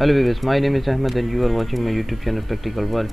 Hello viewers, my name is Ahmed and you are watching my YouTube channel Practical Work.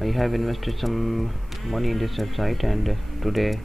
I have invested some money in this website and uh, today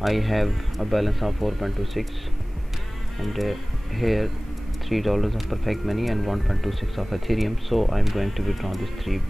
I have a balance of 4.26 and uh, here three dollars of perfect money and 1.26 of Ethereum so I'm going to withdraw this three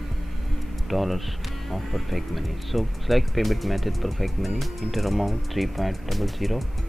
dollars of perfect money so select payment method perfect money enter amount 3.00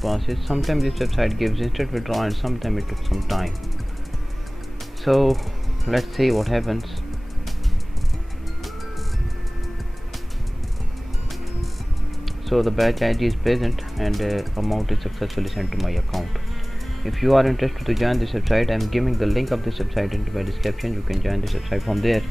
process. Sometimes this website gives instant withdrawal and sometimes it took some time. So let's see what happens. So the batch id is present and uh, amount is successfully sent to my account. If you are interested to join this website i'm giving the link of this website into my description. You can join this website from there.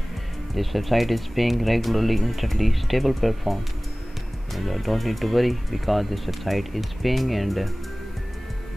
This website is paying regularly instantly stable platform and uh, don't need to worry because this website is paying and uh,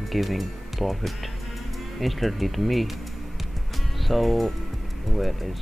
giving profit instantly to me. So where is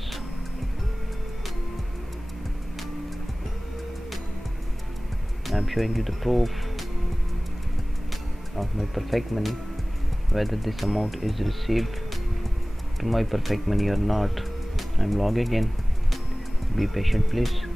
I'm showing you the proof of my perfect money whether this amount is received to my perfect money or not. I'm logging in. Be patient please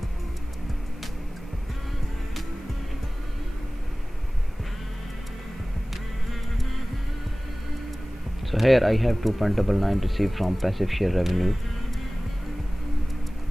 so here I have 2.99 received from passive share revenue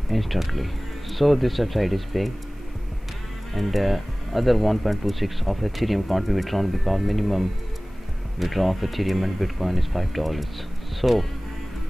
instantly. So this website is paying and uh, other 1.26 of ethereum can't be withdrawn because minimum withdrawal of ethereum and bitcoin is five dollars. So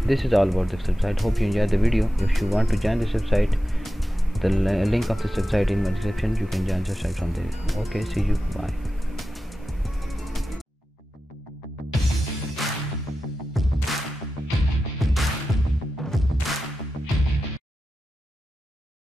this is all about this website. Hope you enjoyed the video. If you want to join this website the link of this website in my description. You can join the website from there. Okay see you. Bye